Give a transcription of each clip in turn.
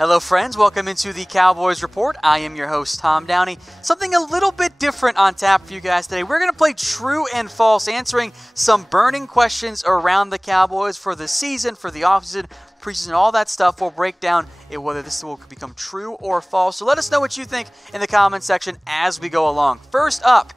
Hello, friends. Welcome into the Cowboys Report. I am your host, Tom Downey. Something a little bit different on tap for you guys today. We're going to play true and false, answering some burning questions around the Cowboys for the season, for the offseason, preseason, all that stuff. We'll break down whether this will become true or false. So let us know what you think in the comment section as we go along. First up,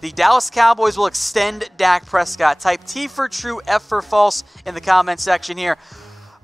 the Dallas Cowboys will extend Dak Prescott. Type T for true, F for false in the comment section here.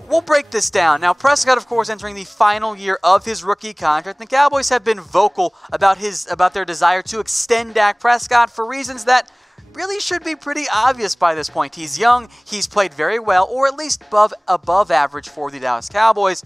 We'll break this down. Now, Prescott, of course, entering the final year of his rookie contract. The Cowboys have been vocal about his about their desire to extend Dak Prescott for reasons that really should be pretty obvious by this point. He's young, he's played very well, or at least above above average for the Dallas Cowboys.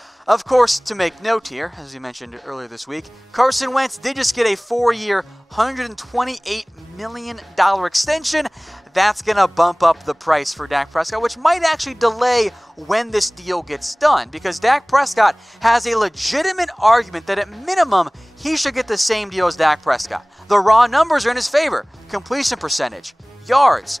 Of course, to make note here, as we mentioned earlier this week, Carson Wentz did just get a four-year, $128 million extension that's going to bump up the price for Dak Prescott, which might actually delay when this deal gets done because Dak Prescott has a legitimate argument that at minimum he should get the same deal as Dak Prescott. The raw numbers are in his favor completion percentage, yards,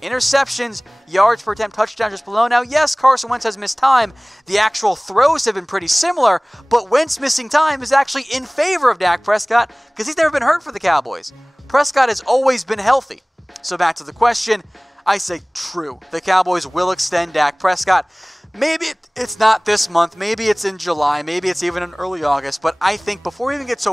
interceptions, yards per attempt, touchdowns just below. Now, yes, Carson Wentz has missed time. The actual throws have been pretty similar, but Wentz missing time is actually in favor of Dak Prescott because he's never been hurt for the Cowboys. Prescott has always been healthy. So back to the question. I say true. The Cowboys will extend Dak Prescott. Maybe it's not this month. Maybe it's in July. Maybe it's even in early August. But I think before we even get to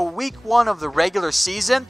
week one of the regular season,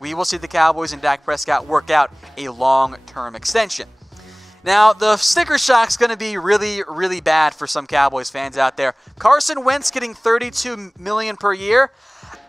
we will see the Cowboys and Dak Prescott work out a long term extension. Now, the sticker shock is going to be really, really bad for some Cowboys fans out there. Carson Wentz getting 32 million per year.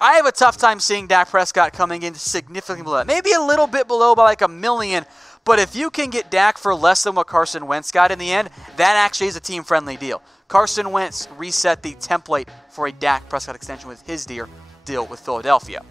I have a tough time seeing Dak Prescott coming in significantly below. Maybe a little bit below by like a million, but if you can get Dak for less than what Carson Wentz got in the end, that actually is a team friendly deal. Carson Wentz reset the template for a Dak Prescott extension with his dear deal with Philadelphia.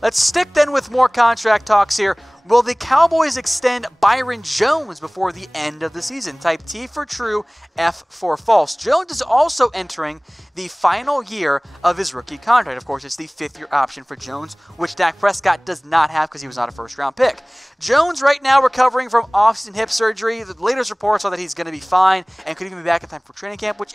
Let's stick then with more contract talks here. Will the Cowboys extend Byron Jones before the end of the season? Type T for true, F for false. Jones is also entering the final year of his rookie contract. Of course, it's the fifth year option for Jones, which Dak Prescott does not have because he was not a first round pick. Jones, right now, recovering from off-season hip surgery. The latest reports are that he's going to be fine and could even be back in time for training camp, which,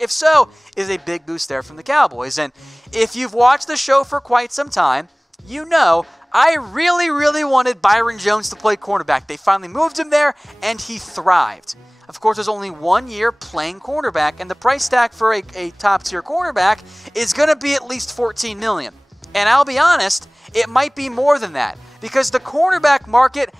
if so, is a big boost there from the Cowboys. And if you've watched the show for quite some time, you know I really, really wanted Byron Jones to play cornerback. They finally moved him there, and he thrived. Of course, there's only one year playing cornerback, and the price tag for a, a top tier cornerback is going to be at least 14 million. And I'll be honest, it might be more than that because the cornerback market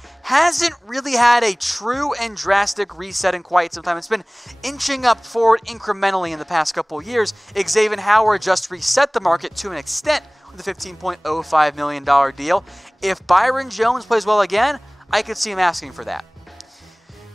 hasn't really had a true and drastic reset in quite some time. It's been inching up forward incrementally in the past couple years. Xavier Howard just reset the market to an extent a $15.05 million deal. If Byron Jones plays well again, I could see him asking for that.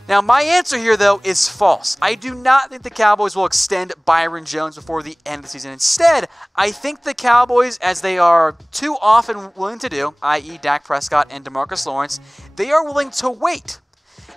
Now, my answer here, though, is false. I do not think the Cowboys will extend Byron Jones before the end of the season. Instead, I think the Cowboys, as they are too often willing to do, i.e., Dak Prescott and Demarcus Lawrence, they are willing to wait.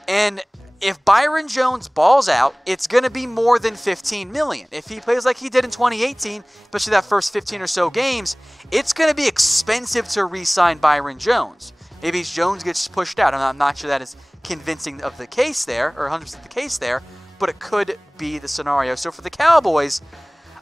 And if Byron Jones balls out, it's going to be more than 15 million. If he plays like he did in 2018, especially that first 15 or so games, it's going to be expensive to re-sign Byron Jones. Maybe Jones gets pushed out. I'm not sure that is convincing of the case there, or 100% the case there, but it could be the scenario. So for the Cowboys,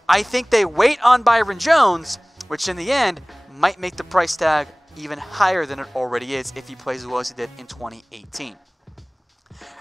I think they wait on Byron Jones, which in the end might make the price tag even higher than it already is if he plays as well as he did in 2018.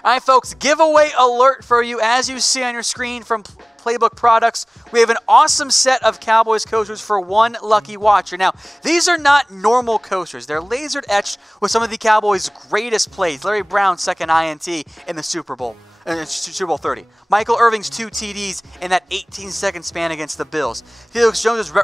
All right, folks, giveaway alert for you. As you see on your screen from Playbook Products, we have an awesome set of Cowboys coasters for one lucky watcher. Now, these are not normal coasters. They're lasered etched with some of the Cowboys' greatest plays. Larry Brown's second INT in the Super Bowl. Uh, Super Bowl 30. Michael Irvin's two TDs in that 18-second span against the Bills. Felix Jones' re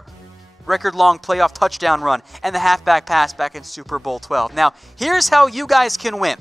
record-long playoff touchdown run and the halfback pass back in Super Bowl 12. Now, here's how you guys can win.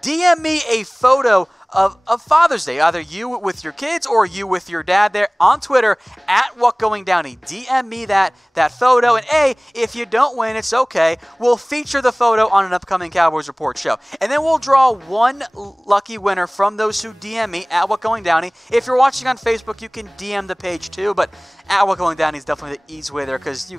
DM me a photo of, of Father's Day, either you with your kids or you with your dad there on Twitter at What Going Downey. DM me that, that photo. And A, if you don't win, it's okay. We'll feature the photo on an upcoming Cowboys Report show. And then we'll draw one lucky winner from those who DM me at What Going Downey. If you're watching on Facebook, you can DM the page too, but at What Going Downey is definitely the easy way there because you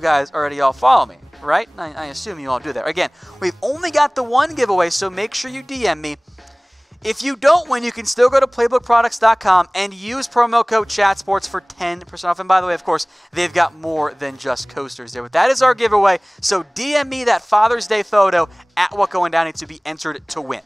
guys already all follow me, right? I, I assume you all do that. Again, we've only got the one giveaway, so make sure you DM me If you don't win, you can still go to playbookproducts.com and use promo code ChatSports for 10% off. And by the way, of course, they've got more than just coasters there. But that is our giveaway. So DM me that Father's Day photo at What Going Down to be entered to win.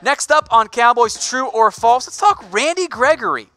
Next up on Cowboys True or False, let's talk Randy Gregory.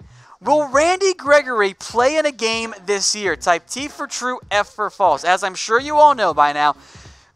Will Randy Gregory play in a game this year? Type T for true, F for false. As I'm sure you all know by now,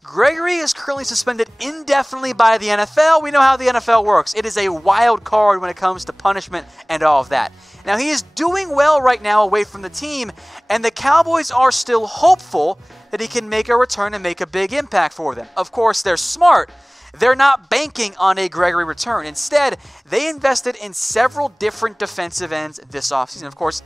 Gregory is currently suspended indefinitely by the NFL. We know how the NFL works. It is a wild card when it comes to punishment and all of that. Now, he is doing well right now away from the team, and the Cowboys are still hopeful that he can make a return and make a big impact for them. Of course, they're smart they're not banking on a Gregory return. Instead, they invested in several different defensive ends this offseason. Of course,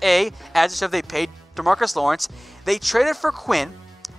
A, as you said, they paid Demarcus Lawrence. They traded for Quinn.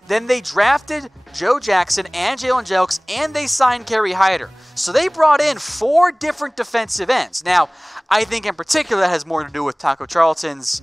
Then they drafted Joe Jackson and Jalen Jelks, and they signed Kerry Hyder. So they brought in four different defensive ends. Now, I think in particular that has more to do with Taco Charlton's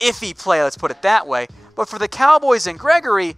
iffy play, let's put it that way. But for the Cowboys and Gregory,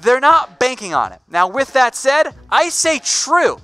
they're not banking on it. Now, with that said, I say true.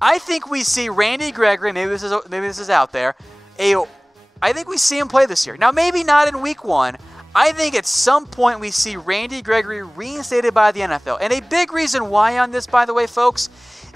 I think we see Randy Gregory. Maybe this is maybe this is out there. A, I think we see him play this year. Now, maybe not in Week One. I think at some point we see Randy Gregory reinstated by the NFL. And a big reason why on this, by the way, folks,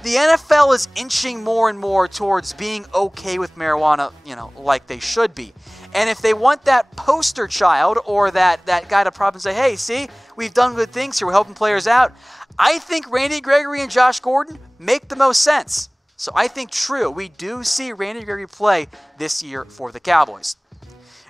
the NFL is inching more and more towards being okay with marijuana, you know, like they should be. And if they want that poster child or that, that guy to prop and say, hey, see, we've done good things here, we're helping players out, I think Randy Gregory and Josh Gordon make the most sense. So I think true, we do see Randy Gregory play this year for the Cowboys.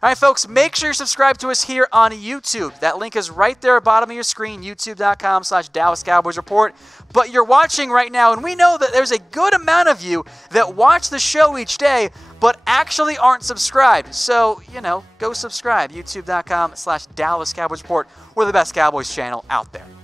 All right, folks, make sure you subscribe to us here on YouTube. That link is right there at the bottom of your screen, youtube.com slash Dallas Cowboys Report. But you're watching right now, and we know that there's a good amount of you that watch the show each day, but actually aren't subscribed. So, you know, go subscribe, youtube.com slash Dallas Cowboys Report. We're the best Cowboys channel out there.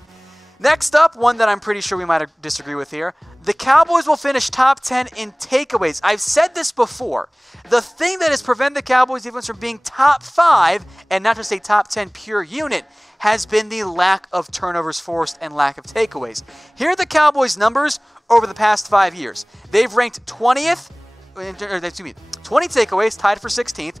Next up, one that I'm pretty sure we might disagree with here. The Cowboys will finish top 10 in takeaways. I've said this before. The thing that has prevented the Cowboys defense from being top five and not just a top 10 pure unit has been the lack of turnovers forced and lack of takeaways. Here are the Cowboys' numbers over the past five years. They've ranked 20th, excuse me, 20 takeaways, tied for 16th,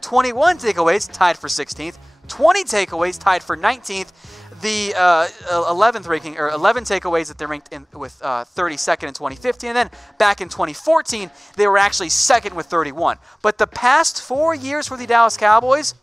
21 takeaways, tied for 16th, 20 takeaways, tied for 19th, the uh, 11th ranking or 11 takeaways that they ranked in with uh, 32nd in 2015, and then back in 2014 they were actually second with 31. But the past four years for the Dallas Cowboys,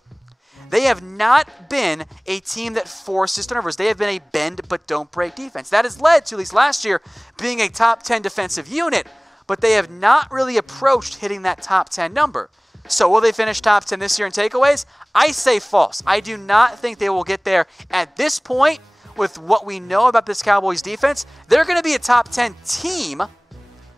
they have not been a team that forces turnovers. They have been a bend but don't break defense. That has led to at least last year being a top 10 defensive unit, but they have not really approached hitting that top 10 number. So will they finish top 10 this year in takeaways? I say false. I do not think they will get there at this point with what we know about this Cowboys defense. They're going to be a top 10 team,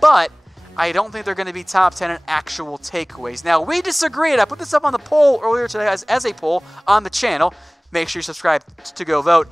but I don't think they're going to be top 10 in actual takeaways. Now, we disagreed. I put this up on the poll earlier today as, as a poll on the channel. Make sure you subscribe to go vote.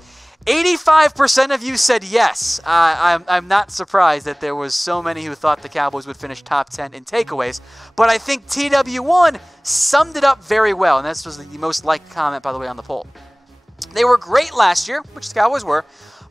85% of you said yes. Uh, I'm, I'm not surprised that there was so many who thought the Cowboys would finish top 10 in takeaways. But I think TW1 summed it up very well. And this was the most liked comment, by the way, on the poll. They were great last year, which the Cowboys were,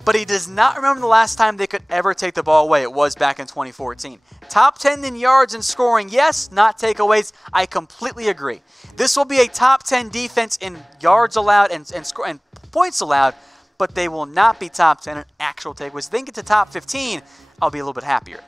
but he does not remember the last time they could ever take the ball away. It was back in 2014. Top 10 in yards and scoring, yes, not takeaways. I completely agree. This will be a top 10 defense in yards allowed and, and, and points allowed but they will not be top 10 in actual takeaways. If they get to top 15, I'll be a little bit happier.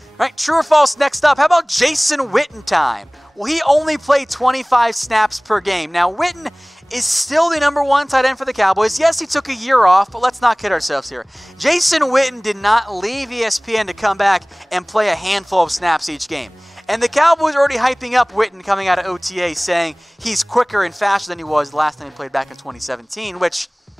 All right, true or false next up. How about Jason Witten time? Well, he only played 25 snaps per game. Now, Witten is still the number one tight end for the Cowboys. Yes, he took a year off, but let's not kid ourselves here. Jason Witten did not leave ESPN to come back and play a handful of snaps each game. And the Cowboys are already hyping up Witten coming out of OTA, saying he's quicker and faster than he was last time he played back in 2017, which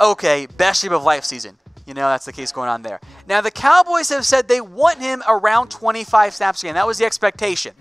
okay, best shape of life season. You know, that's the case going on there. Now, the Cowboys have said they want him around 25 snaps a game. That was the expectation.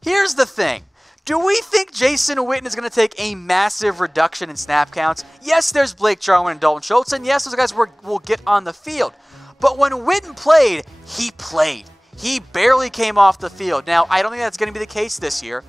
Here's the thing. Do we think Jason Witten is going to take a massive reduction in snap counts? Yes, there's Blake Jarwin and Dalton Schultz, and yes, those guys will, will get on the field. But when Witten played, he played. He barely came off the field. Now, I don't think that's going to be the case this year,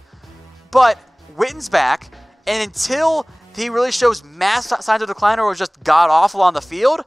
but Witten's back, and until he really shows mass signs of decline or was just god awful on the field,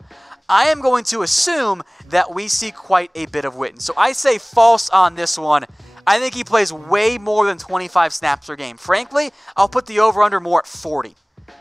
I am going to assume that we see quite a bit of Witten. So I say false on this one. I think he plays way more than 25 snaps per game. Frankly, I'll put the over under more at 40.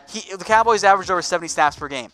He, the Cowboys averaged over 70 snaps per game.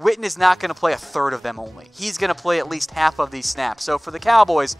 Witten is not going to play a third of them only. He's going to play at least half of these snaps. So for the Cowboys,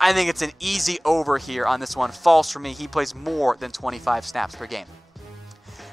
I think it's an easy over here on this one. False for me. He plays more than 25 snaps per game.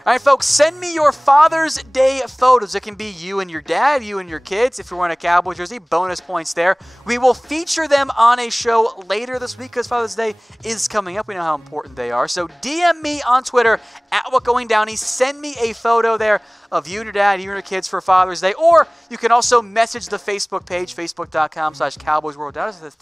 All right, folks, send me your Father's Day photos. It can be you and your dad, you and your kids. If you're wearing a Cowboy jersey, bonus points there. We will feature them on a show later this week because Father's Day is coming up. We know how important they are. So DM me on Twitter at What Going Downey. Send me a photo there of you and your dad, you and your kids for Father's Day. Or you can also message the Facebook page, facebook.com slash Cowboys World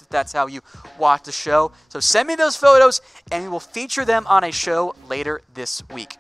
That's how you watch the show. So send me those photos and we will feature them on a show later this week.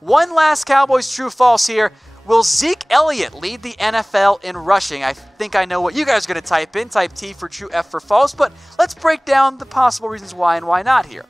One last Cowboys true false here. Will Zeke Elliott lead the NFL in rushing? I think I know what you guys are going to type in. Type T for true, F for false, but let's break down the possible reasons why and why not here.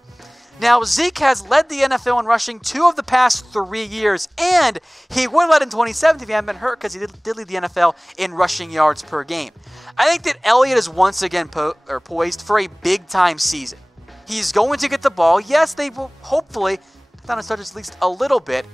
Now, Zeke has led the NFL in rushing two of the past three years, and he would have led in 2017 if he hadn't been hurt because he did, did, lead the NFL in rushing yards per game. I think that Elliott is once again po- poised for a big time season. He's going to get the ball. Yes, they will hopefully down his touches at least a little bit.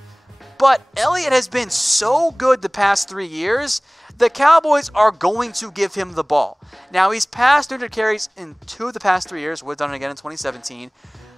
But Elliott has been so good the past three years, the Cowboys are going to give him the ball. Now, he's passed 200 carries in two of the past three years. We've done it again in 2017.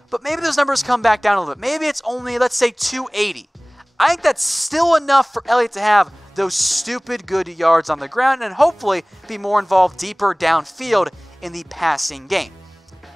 But maybe those numbers come back down a little bit. Maybe it's only, let's say, 280. I think that's still enough for Elliott to have those stupid good yards on the ground and hopefully be more involved deeper downfield in the passing game.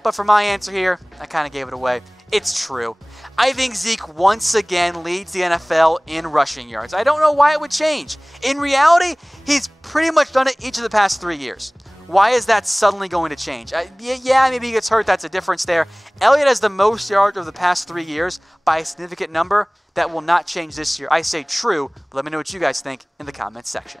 But for my answer here, I kind of gave it away. It's true. I think Zeke once again leads the NFL in rushing yards. I don't know why it would change. In reality, he's pretty much done it each of the past three years. Why is that suddenly going to change? Yeah, maybe he gets hurt. That's a difference there. Elliott has the most yards of the past three years by a significant number. That will not change this year. I say true, let me know what you guys think in the comments section.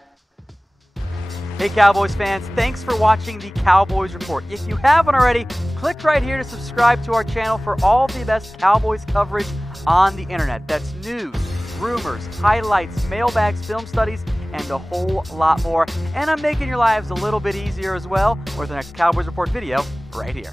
Hey, Cowboys fans, thanks for watching the Cowboys Report. If you haven't already, click right here to subscribe to our channel for all the best Cowboys coverage on the internet. That's news, rumors, highlights, mailbags, film studies, and a whole lot more. And I'm making your lives a little bit easier as well with the next Cowboys Report video right here.